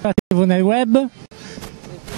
TV nel web.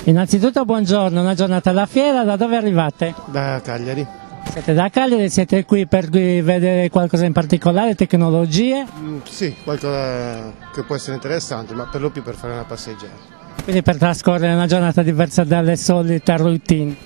Innanzitutto buongiorno, una giornata alla fiera, da dove arrivate? Da Cagliari. Siete da Cagliari, siete qui per vedere qualcosa in particolare, tecnologie? Mm, sì, qualcosa che può essere interessante, ma per lo più per fare una passeggiata. Quindi per trascorrere una giornata diversa dalle solite routine.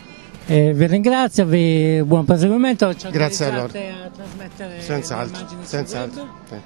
Eh, vi ringrazio, vi buon proseguimento. Ci Grazie a loro. a trasmettere Senz'altro, immagini senz'altro. web?